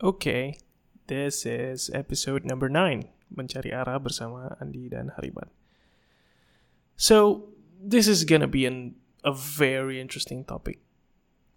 Okay, this is episode number 9, Mencari Arah bersama Andi dan Hariban. So, this is gonna be an, a very interesting topic.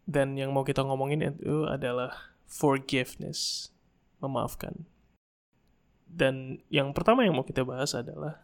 Dan yang mau kita ngomongin itu adalah forgiveness, memaafkan. Dan yang pertama yang mau kita bahas adalah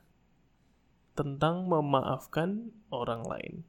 tentang memaafkan orang lain.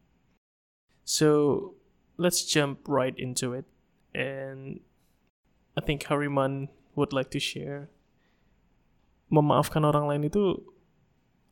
So, let's jump right into it. And I think Hariman would like to share. Memaafkan orang lain itu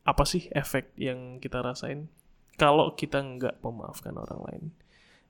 apa sih efek yang kita rasain? Kalau kita nggak memaafkan orang lain.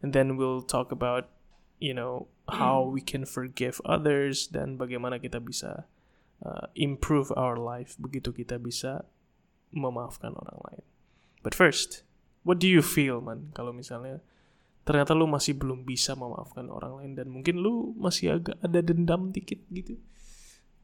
And then we'll talk about you know how we can forgive others dan bagaimana kita bisa uh, improve our life begitu kita bisa memaafkan orang lain. But first what do you feel man kalau misalnya ternyata lu masih belum bisa memaafkan orang lain dan mungkin lu masih agak ada dendam dikit gitu.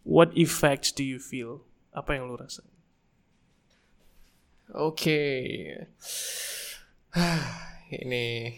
What effects do you feel? Apa yang lu rasa? Oke. Ini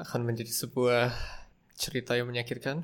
akan menjadi sebuah cerita yang menyakitkan.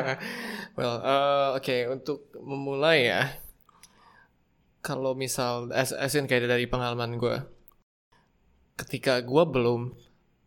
well, uh, oke okay, untuk memulai ya. Kalau misal as, as in kayak dari pengalaman gue. Ketika gue belum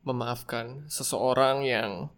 memaafkan seseorang yang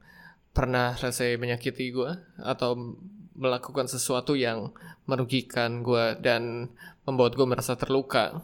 pernah rasanya menyakiti gue atau melakukan sesuatu yang merugikan gue dan membuat gue merasa terluka.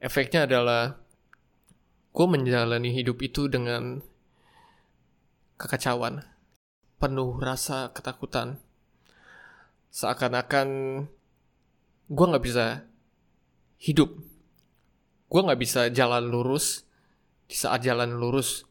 Efeknya adalah gue menjalani hidup itu dengan kekacauan, penuh rasa ketakutan. Seakan-akan gue gak bisa hidup. Gue gak bisa jalan lurus di saat jalan lurus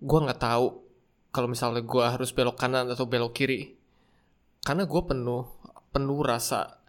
gue nggak tahu kalau misalnya gue harus belok kanan atau belok kiri. Karena gue penuh penuh rasa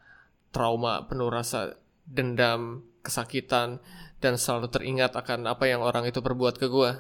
trauma penuh rasa dendam kesakitan dan selalu teringat akan apa yang orang itu perbuat ke gue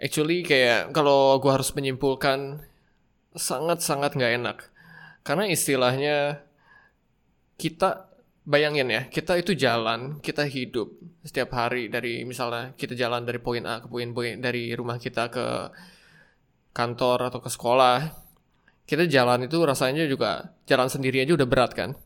actually kayak kalau gue harus menyimpulkan sangat sangat nggak enak. Karena istilahnya kita bayangin ya, kita itu jalan, kita hidup setiap hari dari misalnya kita jalan dari poin A ke poin B dari rumah kita ke kantor atau ke sekolah. Kita jalan itu rasanya juga jalan sendiri aja udah berat kan.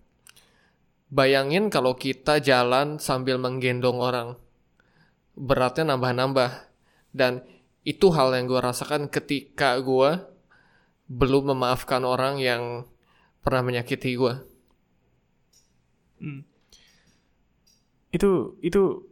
Bayangin kalau kita jalan sambil menggendong orang. Beratnya nambah-nambah. Dan itu hal yang gue rasakan ketika gue belum memaafkan orang yang pernah menyakiti gue Hmm. Itu itu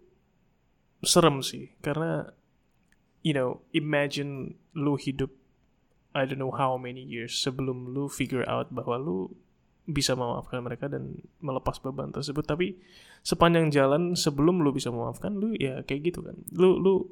serem sih karena you know imagine lu hidup I don't know how many years sebelum lu figure out bahwa lu bisa memaafkan mereka dan melepas beban tersebut. Tapi sepanjang jalan sebelum lu bisa memaafkan lu ya kayak gitu kan. Lu lu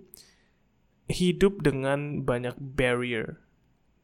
hidup dengan banyak barrier.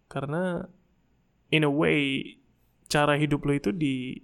Karena in a way cara hidup lu itu di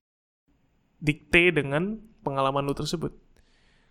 dikte dengan pengalaman lu tersebut.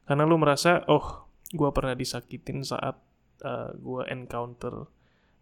Karena lu merasa, oh, gue pernah disakitin saat uh, gue encounter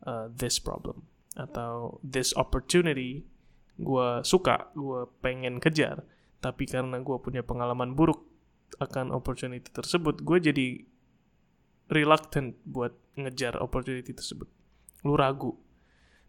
uh, this problem atau this opportunity gue suka, gue pengen kejar, tapi karena gue punya pengalaman buruk akan opportunity tersebut, gue jadi reluctant buat ngejar opportunity tersebut. Lu ragu.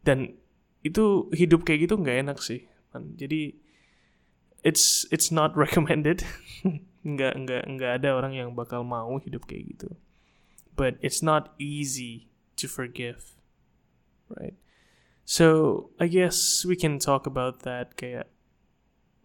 Dan itu hidup kayak gitu nggak enak sih. Jadi it's it's not recommended. Nggak nggak nggak ada orang yang bakal mau hidup kayak gitu. But it's not easy to forgive right? So I guess we can talk about that kayak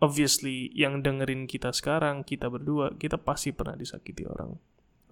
obviously yang dengerin kita sekarang kita berdua kita pasti pernah disakiti orang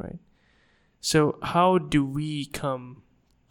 right? So how do we come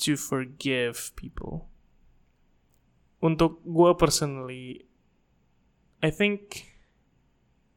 to forgive people? Untuk gue personally I think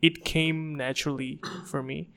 it came naturally for me.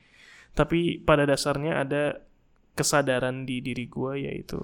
Tapi pada dasarnya ada kesadaran di diri gue yaitu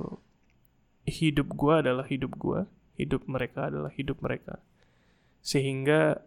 hidup gue adalah hidup gue, hidup mereka adalah hidup mereka. Sehingga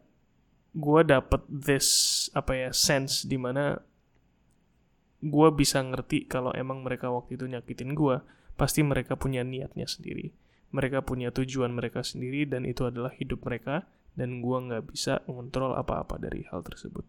gue dapet this apa ya sense di mana gue bisa ngerti kalau emang mereka waktu itu nyakitin gue, pasti mereka punya niatnya sendiri. Mereka punya tujuan mereka sendiri dan itu adalah hidup mereka dan gue nggak bisa mengontrol apa-apa dari hal tersebut.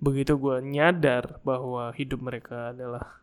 Begitu gue nyadar bahwa hidup mereka adalah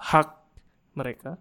hak mereka,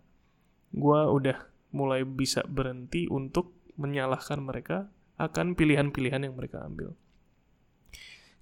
gue udah mulai bisa berhenti untuk menyalahkan mereka akan pilihan-pilihan yang mereka ambil.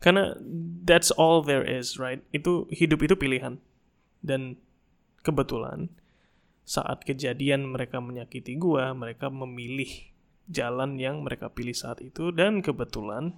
Karena that's all there is, right? Itu hidup itu pilihan. Dan kebetulan saat kejadian mereka menyakiti gua, mereka memilih jalan yang mereka pilih saat itu. Dan kebetulan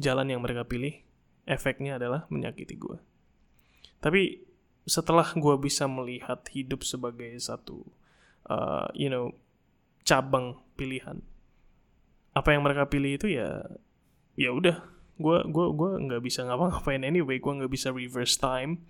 jalan yang mereka pilih efeknya adalah menyakiti gua. Tapi setelah gua bisa melihat hidup sebagai satu uh, you know cabang pilihan apa yang mereka pilih itu ya ya udah. Gue gue gue nggak bisa ngapa-ngapain anyway. Gue nggak bisa reverse time.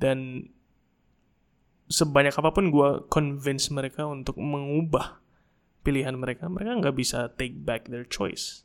Dan sebanyak apa pun gue convince mereka untuk mengubah pilihan mereka mereka nggak bisa take back their choice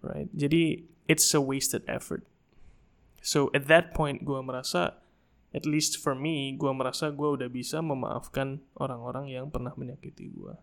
right? Jadi it's a wasted effort. So at that point gue merasa at least for me gue merasa gue udah bisa memaafkan orang-orang yang pernah menyakiti gue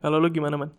kalau lu gimana man?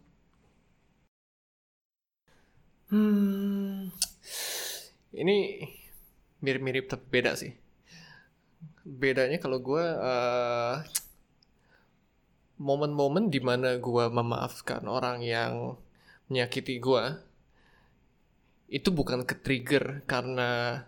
Hmm, ini mirip-mirip tapi beda sih. Bedanya kalau gue uh, momen-momen di mana gue memaafkan orang yang menyakiti gue itu bukan ke trigger karena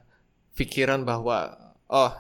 pikiran bahwa oh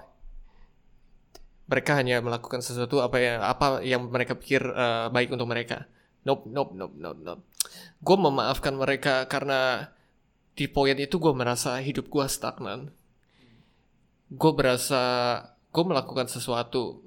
mereka hanya melakukan sesuatu apa yang apa yang mereka pikir uh, baik untuk mereka. Nope, nope, nope, nope, nope gue memaafkan mereka karena di poin itu gue merasa hidup gue stagnan. Gue berasa gue melakukan sesuatu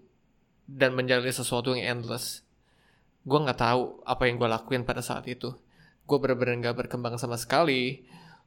dan menjalani sesuatu yang endless. Gue nggak tahu apa yang gue lakuin pada saat itu. Gue benar-benar nggak berkembang sama sekali.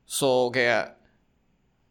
So kayak,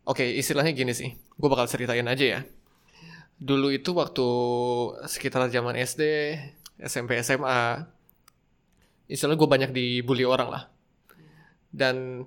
oke okay, istilahnya gini sih. Gue bakal ceritain aja ya. Dulu itu waktu sekitar zaman SD, SMP, SMA, istilahnya gue banyak dibully orang lah dan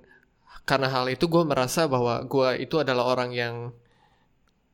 karena hal itu gue merasa bahwa gue itu adalah orang yang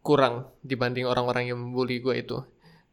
kurang dibanding orang-orang yang membuli gue itu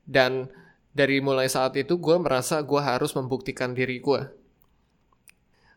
dan dari mulai saat itu gue merasa gue harus membuktikan diri gue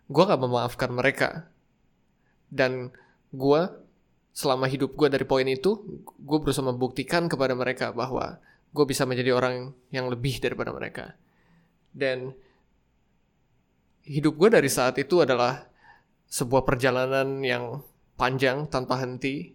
gue gak memaafkan mereka. Dan gue selama hidup gue dari poin itu gue berusaha membuktikan kepada mereka bahwa gue bisa menjadi orang yang lebih daripada mereka. Dan hidup gue dari saat itu adalah sebuah perjalanan yang panjang tanpa henti,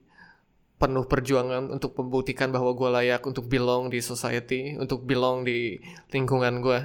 penuh perjuangan untuk membuktikan bahwa gue layak untuk belong di society, untuk belong di lingkungan gue.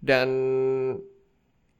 Dan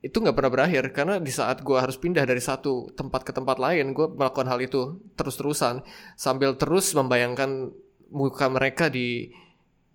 itu nggak pernah berakhir karena di saat gue harus pindah dari satu tempat ke tempat lain, gue melakukan hal itu terus-terusan sambil terus membayangkan muka mereka di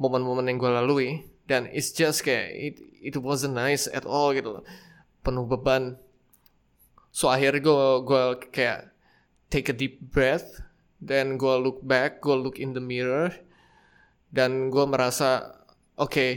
momen-momen yang gue lalui. Dan it's just kayak it, it wasn't nice at all gitu loh penuh beban so akhirnya gue gue kayak take a deep breath dan gue look back gue look in the mirror dan gue merasa oke okay,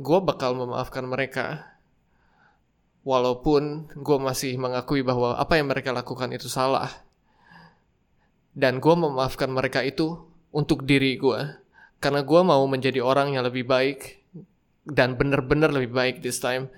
gue bakal memaafkan mereka walaupun gue masih mengakui bahwa apa yang mereka lakukan itu salah. Dan gue memaafkan mereka itu untuk diri gue karena gue mau menjadi orang yang lebih baik dan benar-benar lebih baik this time.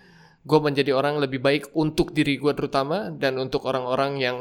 Gue menjadi orang lebih baik untuk diri gue terutama dan untuk orang-orang yang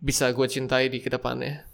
bisa gue cintai di ke depannya.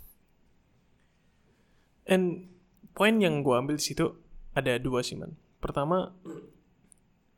And poin yang gue ambil situ ada dua sih man. Pertama,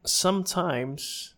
sometimes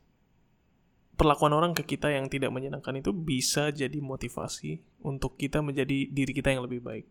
perlakuan orang ke kita yang tidak menyenangkan itu bisa jadi motivasi untuk kita menjadi diri kita yang lebih baik.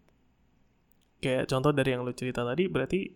Kayak contoh dari yang lu cerita tadi, berarti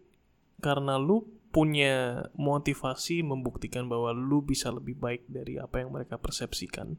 karena lu punya motivasi membuktikan bahwa lu bisa lebih baik dari apa yang mereka persepsikan.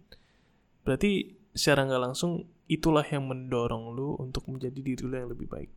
Berarti secara nggak langsung itulah yang mendorong lu untuk menjadi diri lu yang lebih baik.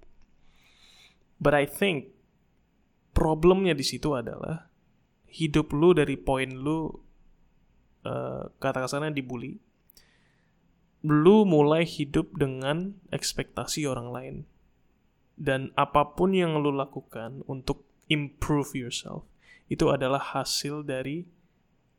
But I think problemnya di situ adalah hidup lu dari poin lu uh, kata kasarnya dibully. Lu mulai hidup dengan ekspektasi orang lain. Dan apa pun yang lu lakukan untuk improve yourself itu adalah hasil dari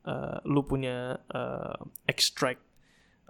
uh, lu punya uh, extract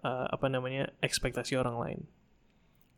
uh, apa namanya ekspektasi orang lain.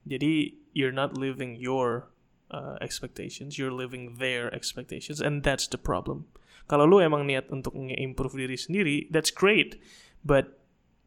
Jadi you're not living your uh, expectations, you're living their expectations, and that's the problem. Kalau lu emang niat untuk nge-improve diri sendiri, that's great. But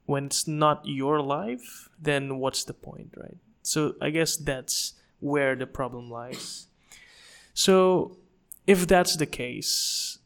when it's not your life, then what's the point, right? So I guess that's where the problem lies. So if that's the case,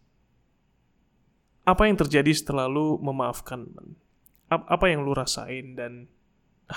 apa yang terjadi setelah lu memaafkan? Man? Ap- Apa yang lu rasain dan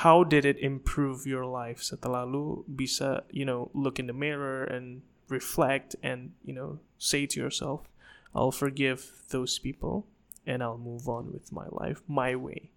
how did it improve your life setelah lu bisa, you know, look in the mirror and reflect and, you know, say to yourself, I'll forgive those people and I'll move on with my life my way.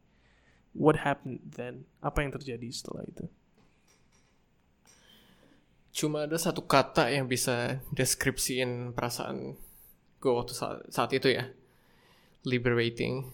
What happened then? Apa yang terjadi setelah itu? Cuma ada satu kata yang bisa deskripsiin perasaan gue waktu saat, saat itu ya. Liberating.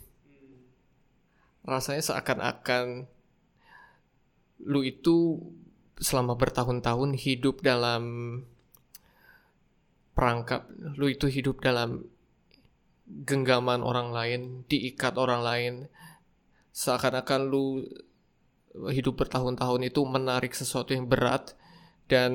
Rasanya seakan-akan lu itu selama bertahun-tahun hidup dalam perangkap. Lu itu hidup dalam genggaman orang lain, diikat orang lain. Seakan-akan lu hidup bertahun-tahun itu menarik sesuatu yang berat dan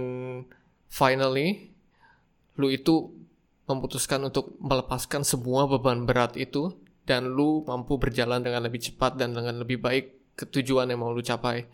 finally lu itu memutuskan untuk melepaskan semua beban berat itu dan lu mampu berjalan dengan lebih cepat dan dengan lebih baik ke tujuan yang mau lu capai.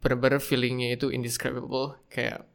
Bener-bener feelingnya itu indescribable kayak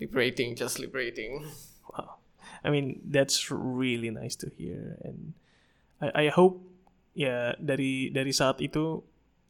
liberating just liberating. Wow. I mean, that's really nice to hear and I, I hope ya dari dari saat itu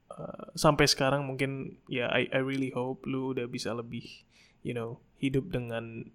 uh, sampai sekarang mungkin ya I I really hope lu udah bisa lebih you know hidup dengan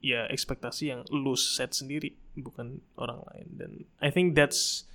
ya ekspektasi yang lu set sendiri bukan orang lain. Dan I think that's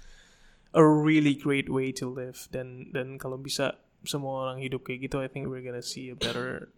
a really great way to live dan dan kalau bisa semua orang hidup kayak gitu I think we're gonna see a better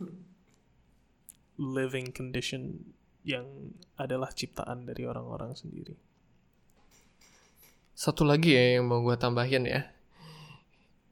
living condition yang adalah ciptaan dari orang-orang sendiri. Satu lagi ya yang mau gue tambahin ya.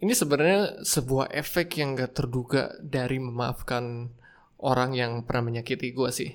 Ini sebenarnya sebuah efek yang gak terduga dari memaafkan orang yang pernah menyakiti gue sih.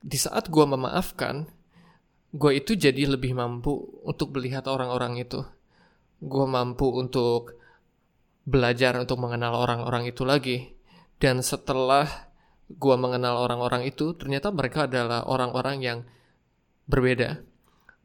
Di saat gue memaafkan, gue itu jadi lebih mampu untuk melihat orang-orang itu. Gue mampu untuk belajar untuk mengenal orang-orang itu lagi. Dan setelah gue mengenal orang-orang itu, ternyata mereka adalah orang-orang yang berbeda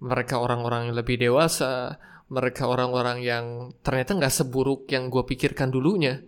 mereka orang-orang yang lebih dewasa, mereka orang-orang yang ternyata nggak seburuk yang gue pikirkan dulunya.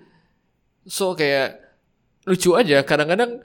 So kayak lucu aja, kadang-kadang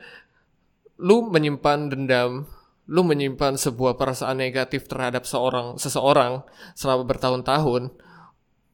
lu menyimpan dendam, lu menyimpan sebuah perasaan negatif terhadap seorang seseorang selama bertahun-tahun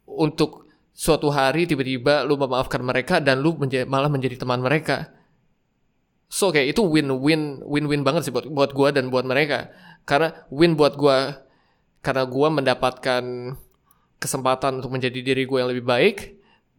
untuk suatu hari tiba-tiba lu memaafkan mereka dan lu menja malah menjadi teman mereka. So kayak itu win-win win-win banget sih buat buat gua dan buat mereka. Karena win buat gua karena gua mendapatkan kesempatan untuk menjadi diri gue yang lebih baik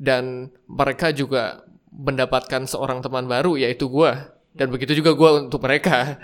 dan mereka juga mendapatkan seorang teman baru yaitu gua dan begitu juga gua untuk mereka.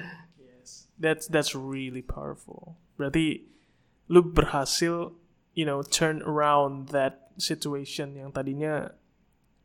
That's that's really powerful. Berarti lu berhasil, you know, turn around that situation yang tadinya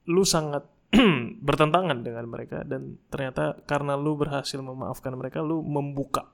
lu sangat bertentangan dengan mereka dan ternyata karena lu berhasil memaafkan mereka, lu membuka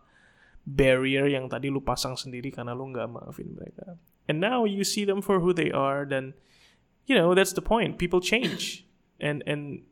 barrier yang tadi lu pasang sendiri karena lu nggak maafin mereka. And now you see them for who they are dan you know that's the point. People change and and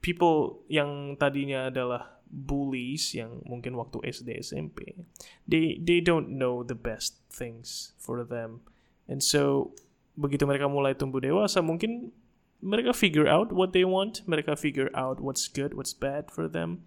people yang tadinya adalah bullies yang mungkin waktu SD SMP they they don't know the best things for them. And so begitu mereka mulai tumbuh dewasa mungkin mereka figure out what they want mereka figure out what's good what's bad for them.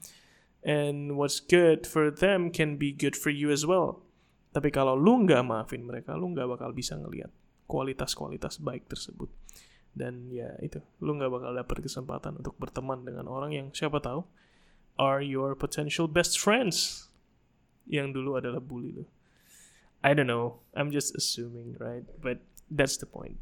And what's good for them can be good for you as well. Tapi kalau lu nggak maafin mereka lu nggak bakal bisa ngelihat kualitas-kualitas baik tersebut. Dan ya itu lu nggak bakal dapet kesempatan untuk berteman dengan orang yang siapa tahu are your potential best friends. Yang dulu adalah bully lu. I don't know. I'm just assuming right? But that's the point.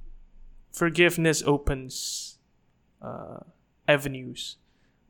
Forgiveness opens uh, avenues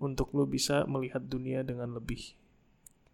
untuk lu bisa melihat dunia dengan lebih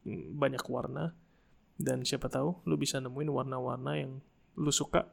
mm, banyak warna. Dan siapa tahu lu bisa nemuin warna-warna yang lu suka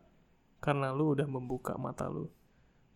karena lu udah membuka mata lu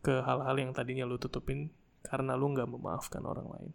ke hal-hal yang tadinya lu tutupin karena lu nggak memaafkan orang lain.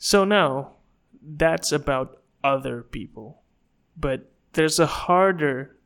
So now that's about other people, but there's a harder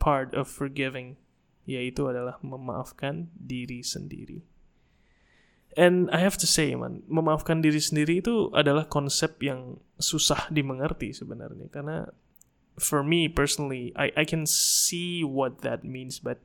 part of forgiving, yaitu adalah memaafkan diri sendiri. And I have to say, man, memaafkan diri sendiri itu adalah konsep yang susah dimengerti sebenarnya karena for me personally, I I can see what that means, but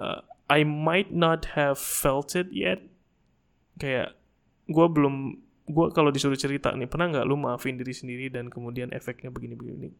uh, I might not have felt it yet. Kayak gue belum gue kalau disuruh cerita nih pernah nggak lu maafin diri sendiri dan kemudian efeknya begini-begini?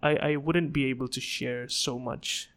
I I wouldn't be able to share so much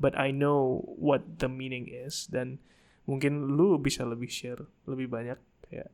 but I know what the meaning is dan mungkin lu bisa lebih share lebih banyak kayak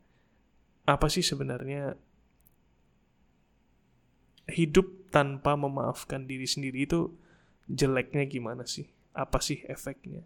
apa sih sebenarnya hidup tanpa memaafkan diri sendiri itu jeleknya gimana sih? Apa sih efeknya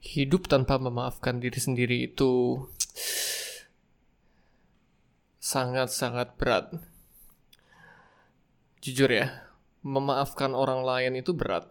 hidup tanpa memaafkan diri sendiri itu sangat-sangat berat. Jujur ya, memaafkan orang lain itu berat.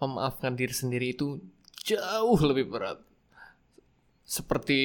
Memaafkan diri sendiri itu jauh lebih berat. Seperti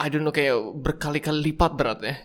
I don't know kayak berkali-kali lipat berat ya.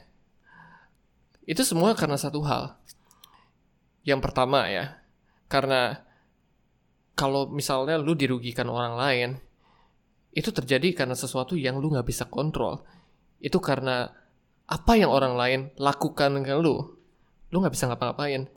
Itu semua karena satu hal. Yang pertama ya, karena kalau misalnya lu dirugikan orang lain, itu terjadi karena sesuatu yang lu nggak bisa kontrol. Itu karena apa yang orang lain lakukan ke lu, lu nggak bisa ngapa-ngapain.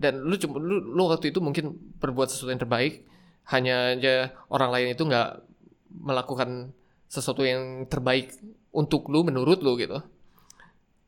Dan lu cuma lu, lu waktu itu mungkin berbuat sesuatu yang terbaik, hanya aja orang lain itu nggak melakukan sesuatu yang terbaik untuk lu menurut lu gitu.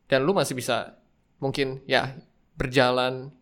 Dan lu masih bisa mungkin ya berjalan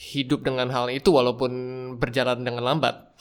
hidup dengan hal itu walaupun berjalan dengan lambat.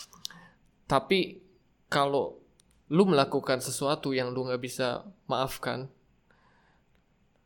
Tapi kalau lu melakukan sesuatu yang lu nggak bisa maafkan,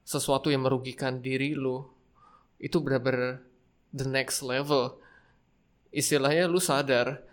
sesuatu yang merugikan diri lu, itu benar-benar the next level. Istilahnya lu sadar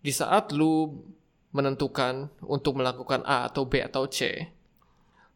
di saat lu menentukan untuk melakukan A atau B atau C,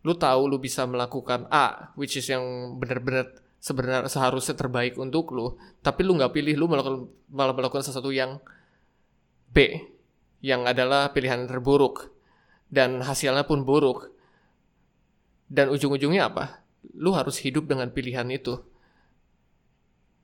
lu tahu lu bisa melakukan A, which is yang benar-benar sebenarnya seharusnya terbaik untuk lu tapi lu nggak pilih lu melakukan malah melakukan sesuatu yang B yang adalah pilihan terburuk dan hasilnya pun buruk. Dan ujung-ujungnya apa? Lu harus hidup dengan pilihan itu.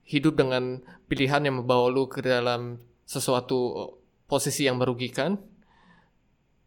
Hidup dengan pilihan yang membawa lu ke dalam sesuatu posisi yang merugikan.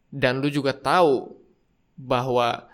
Dan lu juga tahu bahwa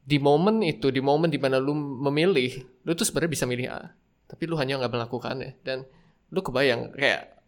di momen itu, di momen di mana lu memilih, lu tuh sebenarnya bisa milih A, tapi lu hanya nggak melakukannya. Dan lu kebayang kayak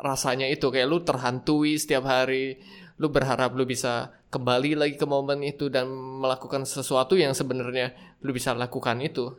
rasanya itu kayak lu terhantui setiap hari, lu berharap lu bisa kembali lagi ke momen itu dan melakukan sesuatu yang sebenarnya lu bisa lakukan itu.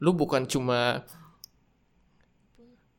Lu bukan cuma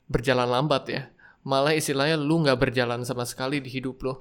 berjalan lambat ya, malah istilahnya lu nggak berjalan sama sekali di hidup lu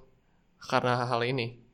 karena hal ini.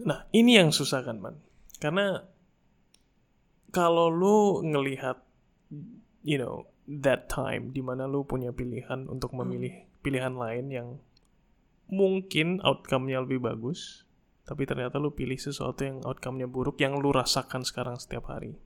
Nah, ini yang susah kan, Man. Karena kalau lu ngelihat you know, that time di mana lu punya pilihan untuk memilih pilihan lain yang mungkin outcome-nya lebih bagus, tapi ternyata lu pilih sesuatu yang outcome-nya buruk yang lu rasakan sekarang setiap hari.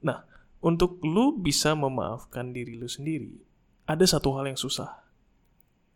Nah, untuk lu bisa memaafkan diri lu sendiri, ada satu hal yang susah.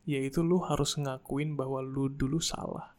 Yaitu lu harus ngakuin bahwa lu dulu salah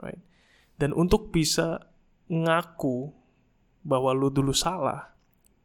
right? Dan untuk bisa ngaku bahwa lu dulu salah,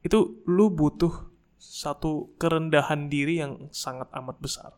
itu lu butuh satu kerendahan diri yang sangat amat besar.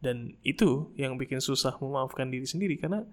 Dan itu yang bikin susah memaafkan diri sendiri karena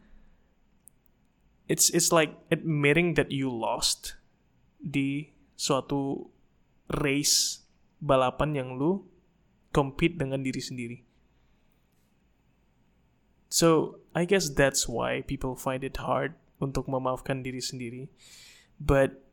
it's it's like admitting that you lost di suatu race balapan yang lu compete dengan diri sendiri. So I guess that's why people find it hard untuk memaafkan diri sendiri. But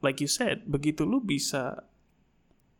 like you said, begitu lu bisa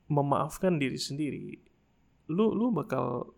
memaafkan diri sendiri, lu lu bakal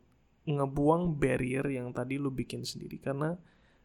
ngebuang barrier yang tadi lu bikin sendiri karena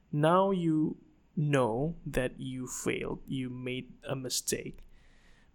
now you know that you failed, you made a mistake.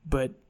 But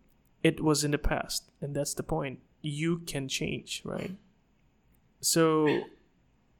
it was in the past and that's the point. You can change, right? So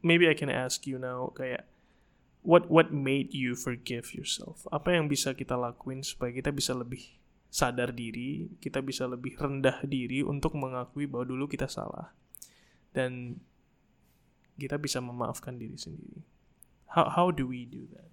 maybe I can ask you now kayak what what made you forgive yourself? Apa yang bisa kita lakuin supaya kita bisa lebih sadar diri, kita bisa lebih rendah diri untuk mengakui bahwa dulu kita salah dan kita bisa memaafkan diri sendiri. How how do we do that?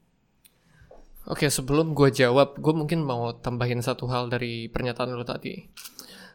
Oke, okay, sebelum gue jawab, gue mungkin mau tambahin satu hal dari pernyataan lo tadi.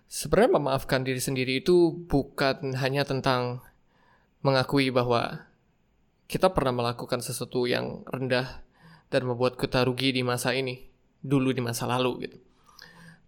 Sebenarnya memaafkan diri sendiri itu bukan hanya tentang mengakui bahwa kita pernah melakukan sesuatu yang rendah dan membuat kita rugi di masa ini, dulu di masa lalu gitu.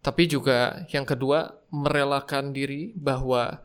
Tapi juga yang kedua, merelakan diri bahwa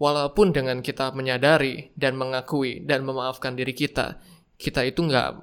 walaupun dengan kita menyadari dan mengakui dan memaafkan diri kita, kita itu nggak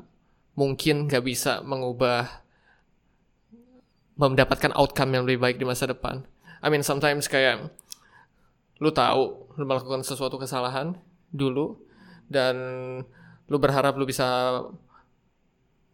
mungkin nggak bisa mengubah mendapatkan outcome yang lebih baik di masa depan. I mean sometimes kayak lu tahu lu melakukan sesuatu kesalahan dulu dan lu berharap lu bisa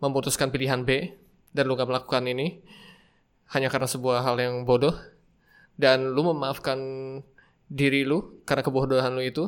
memutuskan pilihan B dan lu gak melakukan ini hanya karena sebuah hal yang bodoh dan lu memaafkan diri lu karena kebodohan lu itu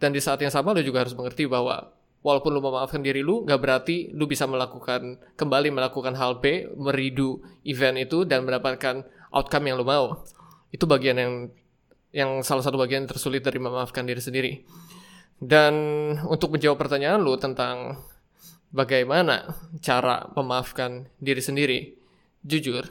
dan di saat yang sama lu juga harus mengerti bahwa walaupun lu memaafkan diri lu gak berarti lu bisa melakukan kembali melakukan hal B meridu event itu dan mendapatkan outcome yang lu mau. Itu bagian yang yang salah satu bagian tersulit dari memaafkan diri sendiri. Dan untuk menjawab pertanyaan lu tentang bagaimana cara memaafkan diri sendiri jujur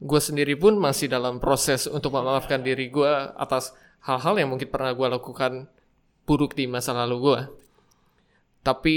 gue sendiri pun masih dalam proses untuk memaafkan diri gue atas hal-hal yang mungkin pernah gue lakukan buruk di masa lalu gue tapi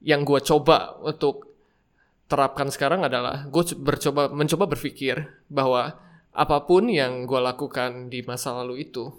yang gue coba untuk terapkan sekarang adalah gue bercoba mencoba berpikir bahwa apa pun yang gue lakukan di masa lalu itu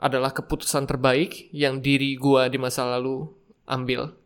adalah keputusan terbaik yang diri gue di masa lalu ambil.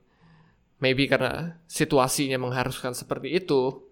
Maybe karena situasinya mengharuskan seperti itu,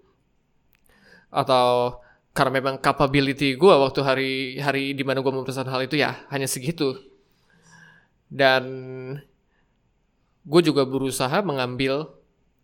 atau karena memang capability gue waktu hari hari di mana gue memutuskan hal itu ya hanya segitu. Dan gue juga berusaha mengambil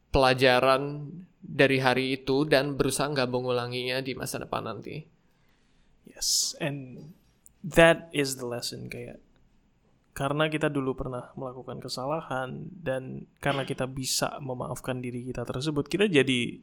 pelajaran dari hari itu dan berusaha nggak mengulanginya di masa depan nanti. Yes, and that is the lesson kayak karena kita dulu pernah melakukan kesalahan dan karena kita bisa memaafkan diri kita tersebut, kita jadi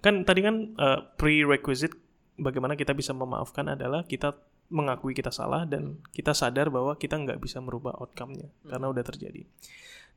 kan tadi kan uh, prerequisite bagaimana kita bisa memaafkan adalah kita mengakui kita salah dan kita sadar bahwa kita nggak bisa merubah outcome-nya hmm. karena udah terjadi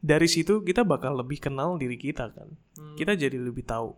dari situ kita bakal lebih kenal diri kita kan. Hmm. Kita jadi lebih tahu.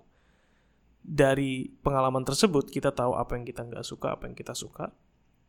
Dari pengalaman tersebut kita tahu apa yang kita nggak suka, apa yang kita suka.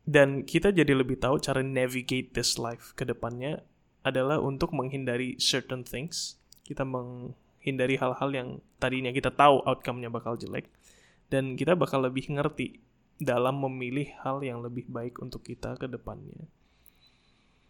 Dan kita jadi lebih tahu cara navigate this life ke depannya adalah untuk menghindari certain things. Kita menghindari hal-hal yang tadinya kita tahu outcome-nya bakal jelek. Dan kita bakal lebih ngerti dalam memilih hal yang lebih baik untuk kita ke depannya.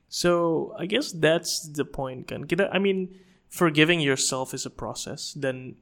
So I guess that's the point kan. Kita I mean forgiving yourself is a process dan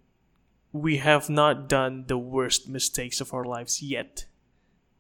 we have not done the worst mistakes of our lives yet.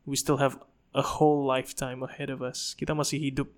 We still have a whole lifetime ahead of us. Kita masih hidup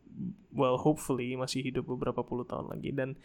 well hopefully masih hidup beberapa puluh tahun lagi dan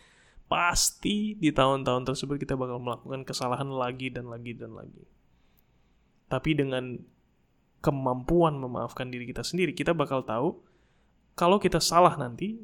pasti di tahun-tahun tersebut kita bakal melakukan kesalahan lagi dan lagi dan lagi. Tapi dengan kemampuan memaafkan diri kita sendiri, kita bakal tahu kalau kita salah nanti,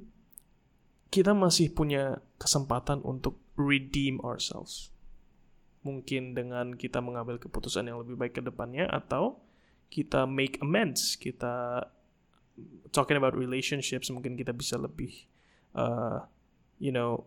kita masih punya kesempatan untuk redeem ourselves. Mungkin dengan kita mengambil keputusan yang lebih baik ke depannya atau kita make amends, kita talking about relationships mungkin kita bisa lebih uh, you know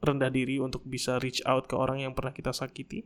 rendah diri untuk bisa reach out ke orang yang pernah kita sakiti.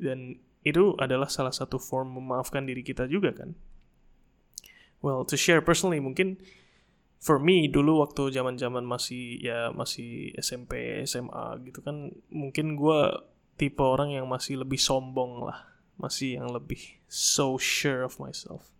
Dan itu adalah salah satu form memaafkan diri kita juga kan well to share personally mungkin for me dulu waktu zaman zaman masih ya masih SMP SMA gitu kan mungkin gue tipe orang yang masih lebih sombong lah. Masih yang lebih so sure of myself.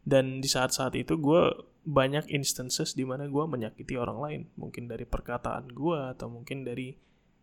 Dan di saat-saat itu gue banyak instances di mana gue menyakiti orang lain. Mungkin dari perkataan gue atau mungkin dari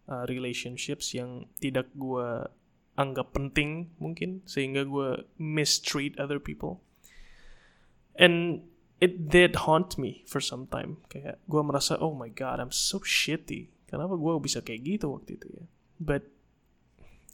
uh, relationships yang tidak gue anggap penting mungkin sehingga gue mistreat other people. And it did haunt me for some time. Kayak gue merasa oh my god I'm so shitty. Kenapa gue bisa kayak gitu waktu itu ya? But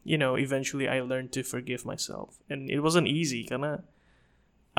you know eventually I learned to forgive myself. And it wasn't easy karena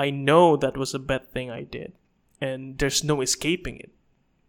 I know that was a bad thing I did. And there's no escaping it.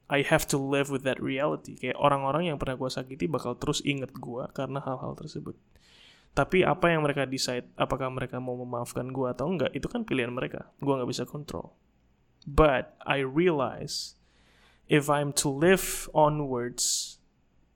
I have to live with that reality. Kayak orang-orang yang pernah gue sakiti bakal terus inget gue karena hal-hal tersebut. Tapi apa yang mereka decide, apakah mereka mau memaafkan gue atau enggak, itu kan pilihan mereka. Gue nggak bisa kontrol. But I realize if I'm to live onwards,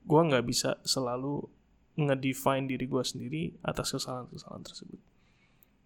gue nggak bisa selalu ngedefine diri gue sendiri atas kesalahan-kesalahan tersebut.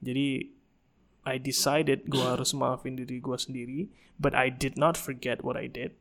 Jadi I decided gue harus maafin diri gue sendiri, but I did not forget what I did.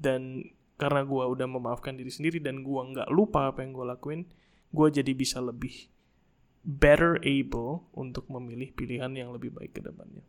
Dan karena gue udah memaafkan diri sendiri dan gue nggak lupa apa yang gue lakuin, gue jadi bisa lebih better able untuk memilih pilihan yang lebih baik ke depannya.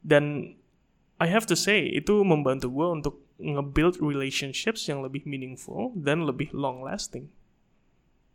Dan I have to say itu membantu gue untuk nge-build relationships yang lebih meaningful dan lebih long lasting.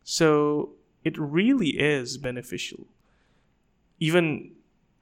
So it really is beneficial, even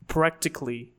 practically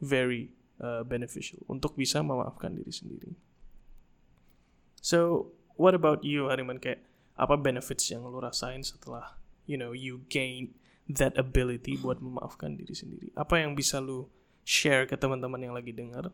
very uh, beneficial untuk bisa memaafkan diri sendiri. So what about you, Hariman? Kayak apa benefits yang lo rasain setelah you know you gain that ability buat memaafkan diri sendiri? Apa yang bisa lo share ke teman-teman yang lagi dengar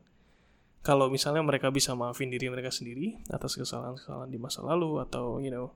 kalau misalnya mereka bisa maafin diri mereka sendiri atas kesalahan-kesalahan di masa lalu atau you know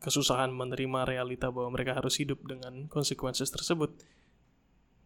kesusahan menerima realita bahwa mereka harus hidup dengan konsekuensi tersebut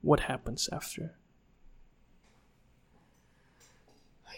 what happens after?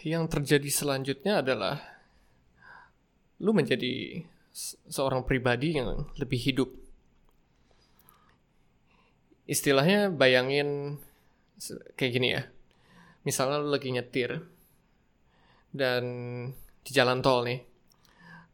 Yang terjadi selanjutnya adalah lu menjadi seorang pribadi yang lebih hidup. Istilahnya bayangin kayak gini ya. Misalnya lu lagi nyetir dan di jalan tol nih.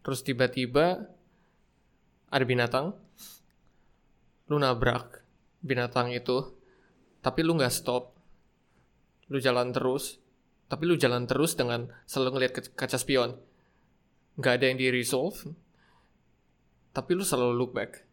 Terus tiba-tiba ada binatang. Lu nabrak binatang itu. Tapi lu nggak stop. Lu jalan terus. Tapi lu jalan terus dengan selalu ngeliat kaca spion. Nggak ada yang di-resolve. Tapi lu selalu look back.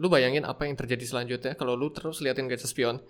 Lu bayangin apa yang terjadi selanjutnya kalau lu terus liatin kaca spion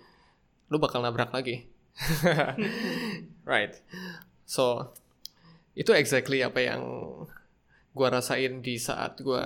lu bakal nabrak lagi. right. So, itu exactly apa yang gue rasain di saat gue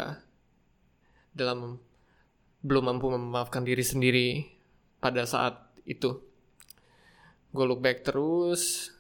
dalam belum mampu memaafkan diri sendiri pada saat itu. Gue look back terus,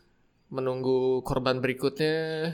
menunggu korban berikutnya,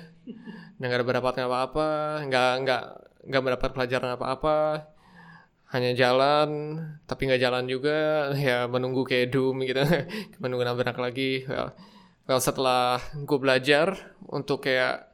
nggak ada apa-apa, nggak nggak nggak mendapat pelajaran apa-apa, hanya jalan tapi nggak jalan juga ya menunggu kayak doom gitu. Menunggu nabrak lagi well, well setelah gue belajar untuk kayak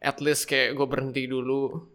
at least kayak gue berhenti dulu.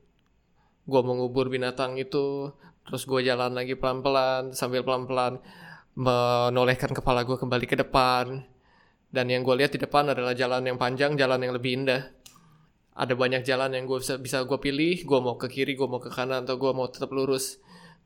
Gue mengubur binatang itu terus gue jalan lagi pelan-pelan sambil pelan-pelan menolehkan kepala gue kembali ke depan. Dan yang gue lihat di depan adalah jalan yang panjang jalan yang lebih indah. Ada banyak jalan yang gue bisa bisa gue pilih gue mau ke kiri gue mau ke kanan atau gue mau tetap lurus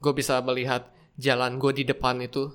gue bisa melihat jalan gue di depan itu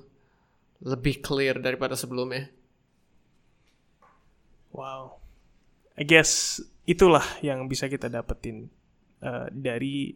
lebih clear daripada sebelumnya. Wow, I guess itulah yang bisa kita dapetin uh, dari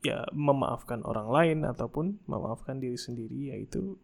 ya memaafkan orang lain ataupun memaafkan diri sendiri yaitu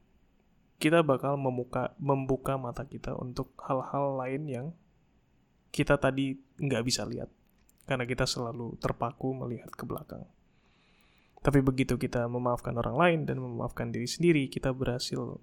kita bakal membuka membuka mata kita untuk hal-hal lain yang kita tadi nggak bisa lihat karena kita selalu terpaku melihat ke belakang. Tapi begitu kita memaafkan orang lain dan memaafkan diri sendiri, kita berhasil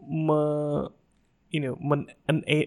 me, you know, men,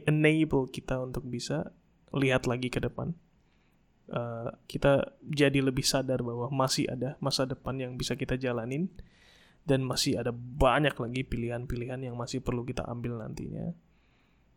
enable kita untuk bisa lihat lagi ke depan. Uh, kita jadi lebih sadar bahwa masih ada masa depan yang bisa kita jalanin dan masih ada banyak lagi pilihan-pilihan yang masih perlu kita ambil nantinya.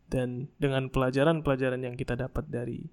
Dan dengan pelajaran-pelajaran yang kita dapat dari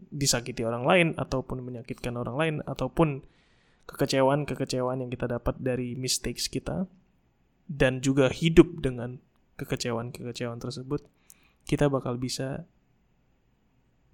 disakiti orang lain ataupun menyakitkan orang lain ataupun kekecewaan-kekecewaan yang kita dapat dari mistakes kita dan juga hidup dengan kekecewaan-kekecewaan tersebut, kita bakal bisa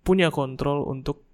punya kontrol untuk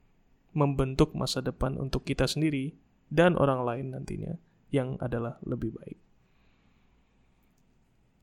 membentuk masa depan untuk kita sendiri dan orang lain nantinya yang adalah lebih baik.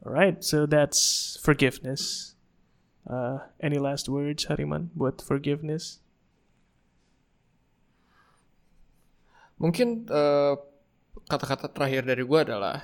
Alright, so that's forgiveness. Uh, any last words, Hariman, buat forgiveness? Mungkin eh, kata-kata terakhir dari gue adalah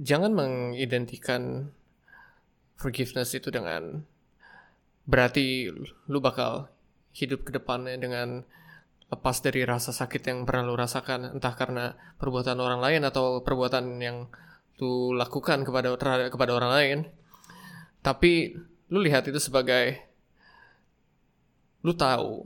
jangan mengidentikan forgiveness itu dengan berarti lu bakal hidup ke depannya dengan lepas dari rasa sakit yang pernah lu rasakan entah karena perbuatan orang lain atau perbuatan yang lu lakukan kepada kepada orang lain. Tapi lu lihat itu sebagai lu tahu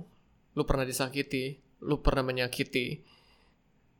lu pernah disakiti lu pernah menyakiti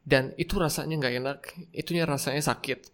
dan itu rasanya nggak enak, itunya rasanya sakit.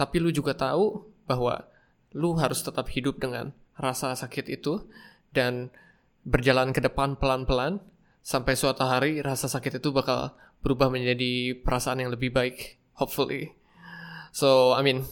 Tapi lu juga tahu bahwa lu harus tetap hidup dengan rasa sakit itu dan berjalan ke depan pelan-pelan sampai suatu hari rasa sakit itu bakal berubah menjadi perasaan yang lebih baik, hopefully. So, I mean,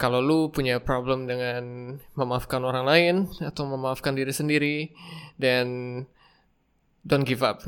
kalau lu punya problem dengan memaafkan orang lain atau memaafkan diri sendiri, dan don't give up.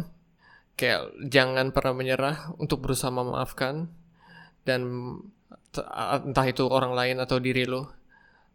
Kayak jangan pernah menyerah untuk berusaha memaafkan dan entah itu orang lain atau diri lu.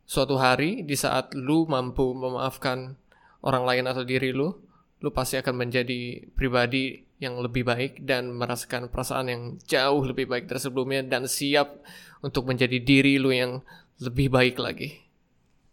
Suatu hari di saat lu mampu memaafkan orang lain atau diri lu, lu pasti akan menjadi pribadi yang lebih baik dan merasakan perasaan yang jauh lebih baik dari sebelumnya dan siap untuk menjadi diri lu yang lebih baik lagi.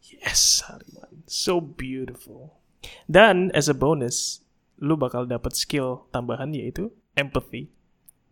Yes, Hariman. So beautiful. Dan as a bonus, lu bakal dapat skill tambahan yaitu empathy.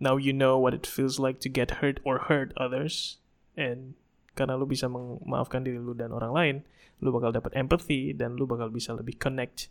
Now you know what it feels like to get hurt or hurt others. And karena lu bisa memaafkan diri lu dan orang lain, lu bakal dapat empathy dan lu bakal bisa lebih connect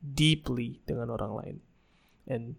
deeply dengan orang lain. And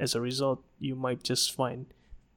as a result, you might just find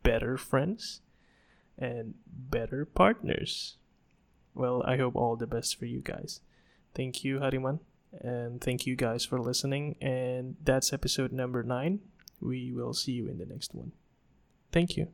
better friends and better partners. Well, I hope all the best for you guys. Thank you, Hariman. And thank you guys for listening. And that's episode number nine. We will see you in the next one. Thank you.